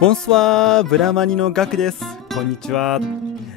ボンスワーブラマニのガクですこんにちは、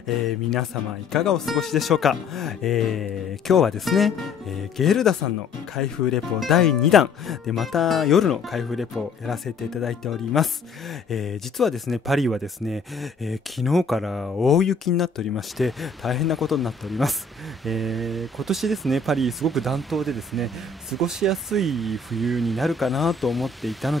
えー、皆様いかがお過ごしでしょうか、えー、今日はですね、えー、ゲルダさんの開封レポ第2弾。でまた夜の開封レポをやらせていただいております、え実はですねパリはですね、え昨日から大雪になっておりまして大変なことになっております、え今年ですねパリすごく暖冬でですね過ごしやすい冬になるかなと思っていたの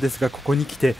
ですがここに来て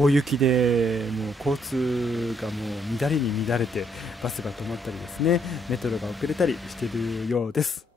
大雪でもう交通がもう乱れに乱れてバスが止まったりですねメトロが遅れたりしているようです。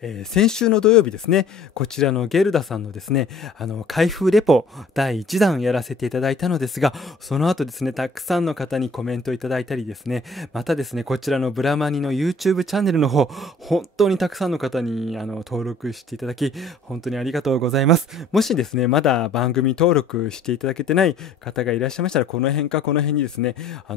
えー、先週の土曜日ですね、こちらのゲルダさんのですね、あの、開封レポ第1弾やらせていただいたのですが、その後ですね、たくさんの方にコメントいただいたりですね、またですね、こちらのブラマニの YouTube チャンネルの方、本当にたくさんの方にあの登録していただき、本当にありがとうございます。もしですね、まだ番組登録していただけてない方がいらっしゃいましたら、この辺かこの辺にですね、あ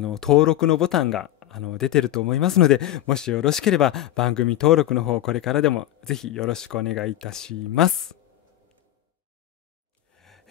の、登録のボタンがあの出てると思いますので、もしよろしければ番組登録の方、これからでもぜひよろしくお願いいたします。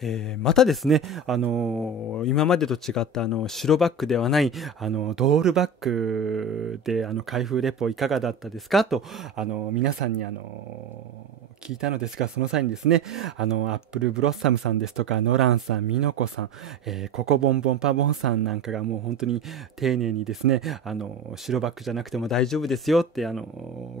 えー、またですね、あのー、今までと違ったあの白バッグではないあのドールバッグであの開封レポいかがだったですかとあの皆さんにあの聞いたのですが、その際にですね、あの、アップルブロッサムさんですとか、ノランさん、ミノコさん、えー、ココボンボンパボンさんなんかがもう本当に丁寧にですね、あの、白バックじゃなくても大丈夫ですよって、あの、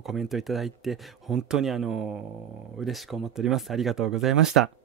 コメントいただいて、本当にあの、嬉しく思っております。ありがとうございました。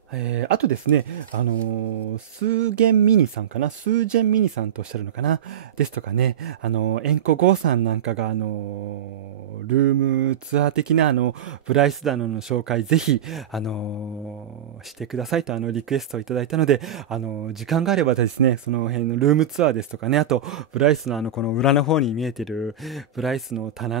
えー、あとですね、あのー、スーゲンミニさんかな、スージェンミニさんとおっしゃるのかな、ですとかね、あのー、エンコゴーさんなんかが、あのー、ルームツアー的な、あの、ブライスダノの紹介、ぜひ、あのしてくださいと、あの、リクエストをいただいたので、あの時間があればですね、その辺のルームツアーですとかね、あと、ブライスのあの、この裏の方に見えてる、ブライスの棚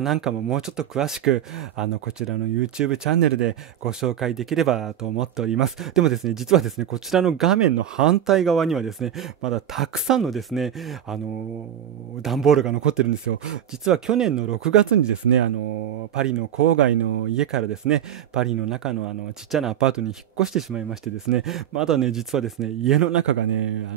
なんかももうちょっと詳しく、あの、こちらの YouTube チャンネルでご紹介できればと思っております。もですね、実はですね、こちらの画面の反対側にはですね、まだたくさんのですね、あのー、段ボールが残ってるんですよ。実は去年の6月にですね、あのー、パリの郊外の家からですね、パリの中のあの、ちっちゃなアパートに引っ越してしまいましてですね、まだね、実はですね、家の中がね、あ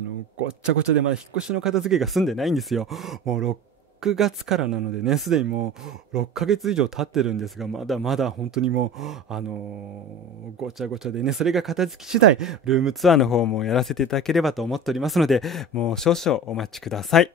の、ごっちゃごちゃでまだ引っ越しの片付けが済んでないんですよ。もう6月からなのでね、すでにもう6ヶ月以上経ってるんですが、まだまだ本当にもう、あのー、ごちゃごちゃでね、それが片付き次第、ルームツアーの方もやらせていただければと思っておりますので、もう少々お待ちください。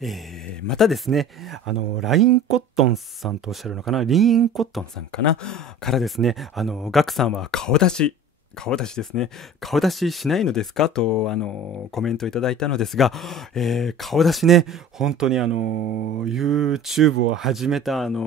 えー、またですね、あの、ラインコットンさんとおっしゃるのかな、リーンコットンさんかな、からですね、あの、ガクさんは顔出し、顔出しですね。顔出ししないのですか？と、あの、コメントいただいたのですが、えー、顔出しね、本当にあの、YouTube を始めた、あの、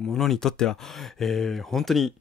ものにとっては、えー、本当に、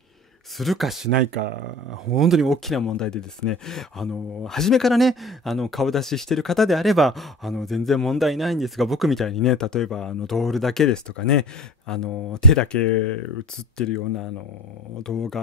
するかしないか、本当に大きな問題でですね、あの、初めからね、あの、顔出ししてる方であれば、あの、全然問題ないんですが、僕みたいにね、例えば、あの、ドールだけですとかね、あの、手だけ映ってるような、あの、動画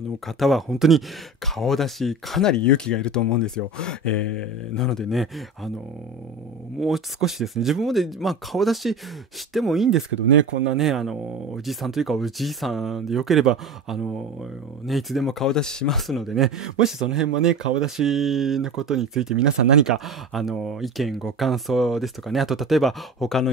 の方は、本当に顔出し、かなり勇気がいると思うんですよ。えー、なのでね、あの、もう少しですね、自分もで、まあ、顔出ししてもいいんですけどね、こんなね、あの、おじいさんというか、おじいさんでよければ、あの、のね、いつでも顔出ししますのでね、もしその辺もね、顔出しのことについて皆さん何か、あの、意見、ご感想ですとかね、あと例えば他の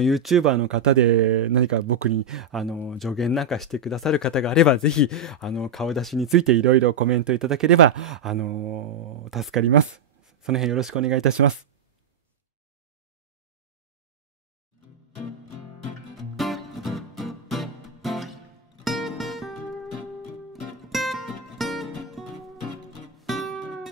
YouTuber の方で何か僕に、あの、助言なんかしてくださる方があれば、ぜひ、あの、顔出しについていろいろコメントいただければ、あの、助かります。その辺よろしくお願いいたします。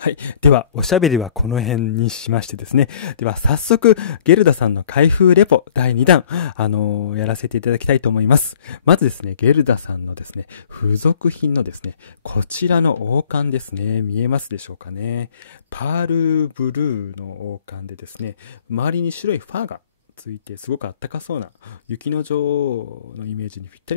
はい。では、おしゃべりはこの辺にしましてですね。では、早速、ゲルダさんの開封レポ第2弾、あのー、やらせていただきたいと思います。まずですね、ゲルダさんのですね、付属品のですね、こちらの王冠ですね。見えますでしょうかね。パールブルーの王冠でですね、周りに白いファーがついて、すごくあったかそうな、雪の女王のイメージにぴった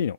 りの、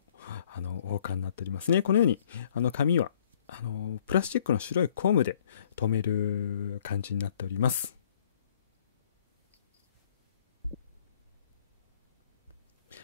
あの、王冠になっておりますね。このように、あの、紙はあの、プラスチックの白いコームで留める感じになっております。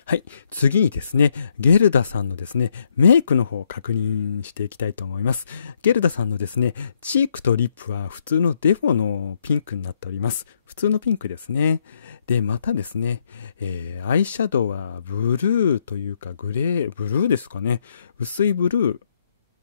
はい。次にですね、ゲルダさんのですね、メイクの方を確認していきたいと思います。ゲルダさんのですね、チークとリップは普通のデフォのピンクになっております。普通のピンクですね。で、またですね、えー、アイシャドウはブルーというかグレー、ブルーですかね。薄いブルー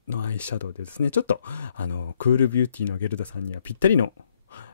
のアイシャドウでですね、ちょっと、あの、クールビューティーのゲルダさんにはぴったりの、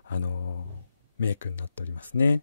あの、メイクになっておりますね。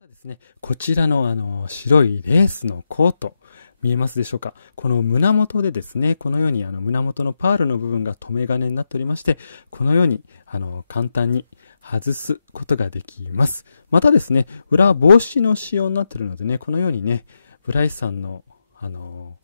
ですね、こちらのあの白いレースのコート、見えますでしょうか？この胸元でですね、このようにあの胸元のパールの部分が留め金になっておりまして、このようにあの簡単に外すことができます。またですね、裏は帽子の仕様になっているのでね、このようにね、ブライスさんのあの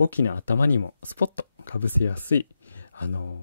大きな頭にもスポッと被せやすい、あの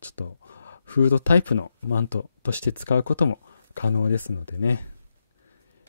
ちょっとフードタイプのマントとして使うことも可能ですのでね、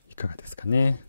いかがですかね。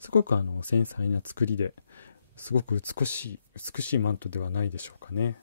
すごくあの繊細な作りですごく美しい美しいマントではないでしょうかね。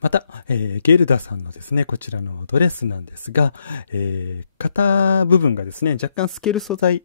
また、えー、ゲルダさんのですね、こちらのドレスなんですが、えー、肩部分がですね、若干透ける素材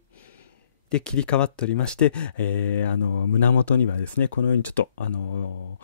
で切り替わっておりまして、えー、あの、胸元にはですね、このようにちょっと、あの、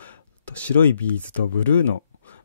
白いビーズとブルーの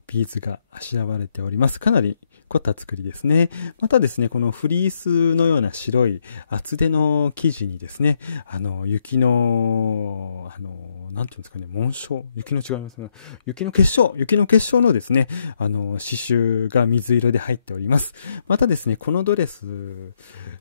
ビーズがあしらわれております。かなり凝った作りですね。またですね、このフリースのような白い厚手の生地にですね、あの、雪の、あの、なんていうんですかね、紋章？雪の違いますが、雪の結晶？雪の結晶のですね、あの、刺繍が水色で入っております。またですね、このドレス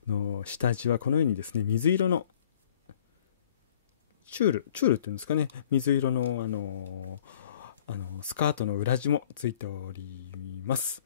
の下地はこのようにですね、水色のチュール、チュールっていうんですかね、水色の、あの、あの、スカートの裏地もついております。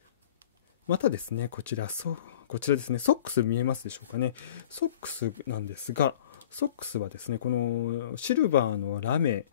またですね、こちら、そう、こちらですね、ソックス見えますでしょうかね。ソックスなんですが、ソックスはですね、このシルバーのラメ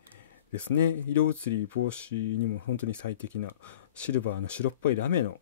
ですね、色移り防止にも本当に最適なシルバーの白っぽいラメの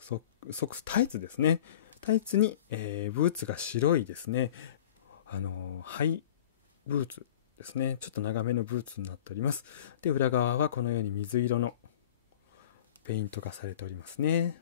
ソックス、タイツですね。タイツに、えー、ブーツが白いですね、あの、ハイブーツですね。ちょっと長めのブーツになっております。で、裏側はこのように水色のペイントがされておりますね。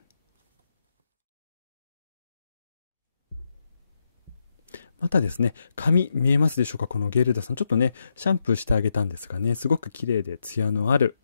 またですね、髪見えますでしょうか？このゲルダさん。ちょっとね、シャンプーしてあげたんですがね、すごく綺麗で艶のある、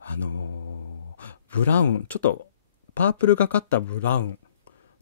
あのー、ブラウン、ちょっとパープルがかったブラウン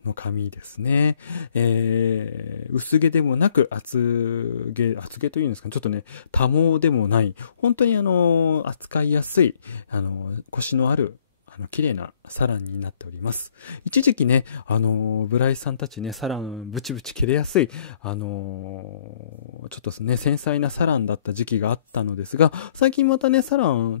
の髪ですね。えー、薄毛でもなく厚毛、厚毛というんですかねちょっとね、多毛でもない、本当にあの、扱いやすい、あの、腰のあるの、綺麗なサランになっております。一時期ね、あの、ブライさんたちね、サランブチブチ切れやすい、あの、ちょっとね、繊細なサランだった時期があったのですが、最近またね、サラン、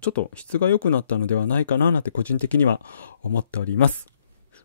ちょっと質が良くなったのではないかな、なんて個人的には思っております。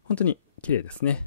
本当に綺麗ですね。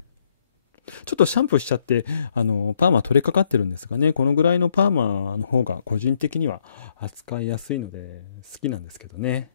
ちょっとシャンプーしちゃって、あの、パーマ取れかかってるんですがね、このぐらいのパーマの方が個人的には扱いやすいので好きなんですけどね。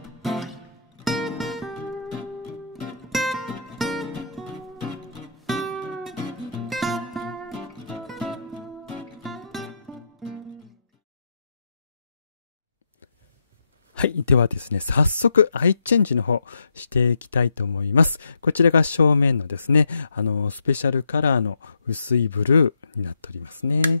はい。ではですね、早速、アイチェンジの方、していきたいと思います。こちらが正面のですね、あの、スペシャルカラーの薄いブルーになっておりますね。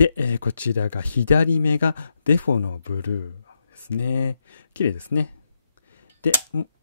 で、えー、こちらが左目がデフォのブルーですね。綺麗ですね。で、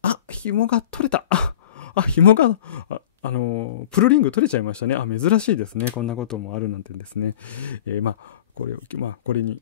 あ、紐が取れたあ、紐が、ああの、プルリング取れちゃいましたね。あ、珍しいですね。こんなこともあるなんてですね。えー、まあ、これを、まあ、これに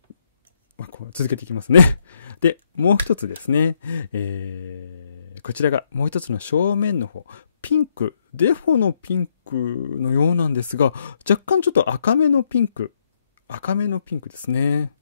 まあ、こう続けていきますね。で、もう一つですね。えー、こちらがもう一つの正面の方。ピンク。デフォのピンクのようなんですが、若干ちょっと赤めのピンク。赤めのピンクですね。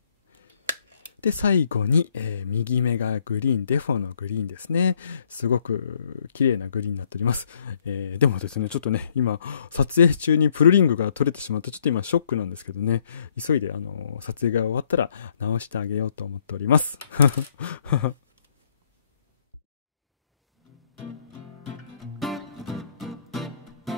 で、最後に、えー、右目がグリーン、デフォのグリーンですね。すごく綺麗なグリーンになっております。えー、でもですね、ちょっとね、今、撮影中にプルリングが取れてしまって、ちょっと今ショックなんですけどね、急いで、あの、撮影が終わったら直してあげようと思っております。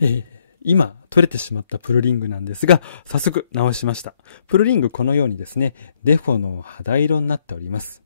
えー、今取れてしまったプルリングなんですが、早速直しました。プルリングこのようにですね、デフォの肌色になっております。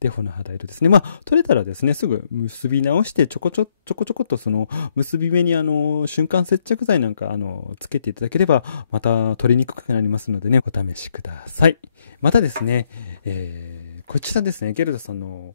デフォの肌色ですね。まあ、取れたらですね、すぐ結び直して、ちょこちょ、ちょこちょことその、結び目にあの、瞬間接着剤なんか、あの、つけていただければ、また取りにくくなりますのでね、お試しください。またですね、えー、こちらですね、ゲルドさんの、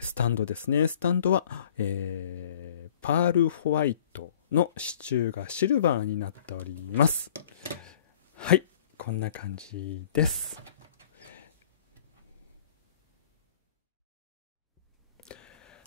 スタンドですね。スタンドは、えー、パールホワイトの支柱がシルバーになっております。はい、こんな感じです。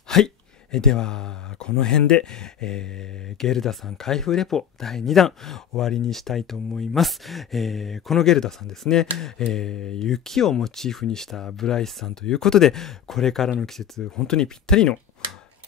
はい。では、この辺で、えー、ゲルダさん開封レポ第2弾終わりにしたいと思います。えー、このゲルダさんですね、えー、雪をモチーフにしたブライスさんということで、これからの季節、本当にぴったりの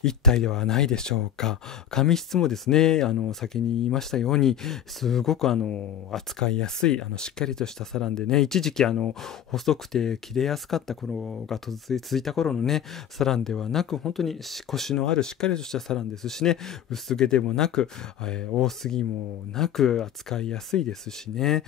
一体ではないでしょうか。紙質もですね、あの、先に言いましたように、すごくあの、扱いやすい、あの、しっかりとしたサランでね、一時期あの、細くて切れやすかった頃が続いた頃のね、サランではなく、本当に腰のあるしっかりとしたサランですしね、薄毛でもなく、えー、多すぎもなく、扱いやすいですしね、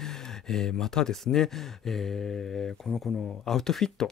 えー、またですね、えー、この子のアウトフィット、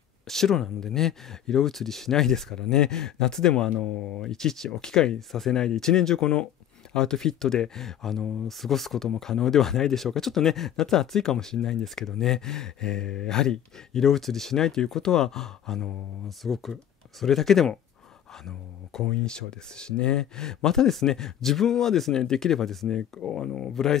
白なのでね色移りしないですからね。夏でもあのいちいちお着替えさせないで一年中このアウトフィットであの過ごすことも可能ではないでしょうか。ちょっとね夏暑いかもしれないんですけどね、えー、やはり色移りしないということはあのすごくそれだけでもあの好印象ですしね。またですね自分はですねできればですねあのブライ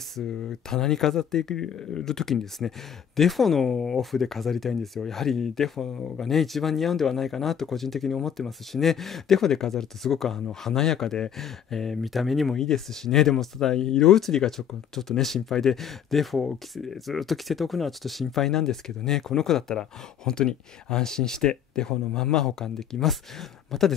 ス棚に飾っている時にですねデフォのオフで飾りたいんですよ。やはりデフォがね一番似合うんではないかなと個人的に思ってますしね。デフォで飾るとすごくあの華やかで、えー、見た目にもいいですしね。でもただ色移りがちょちょっとね心配でデフォを着せずっと着せておくのはちょっと心配なんですけどね。この子だったら本当に安心してデフォのまんま保管できます。またで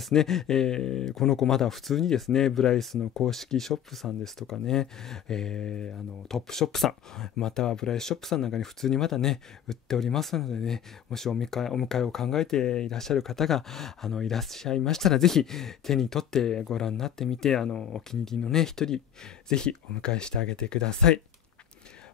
すね、えー、この子まだ普通にですね、ブライスの公式ショップさんですとかね、えー、あのトップショップさん、またはブライスショップさんなんかに普通にまだね、売っておりますのでね、もしお迎えお迎えを考えていらっしゃる方があのいらっしゃいましたら、ぜひ手に取ってご覧になってみて、あのお気に入りのね、一人、ぜひお迎えしてあげてください。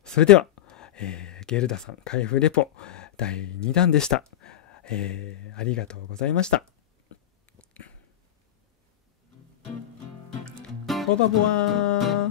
それでは、えー、ゲルダさん開封レポ第2弾でした。えー、ありがとうございました。Au revoir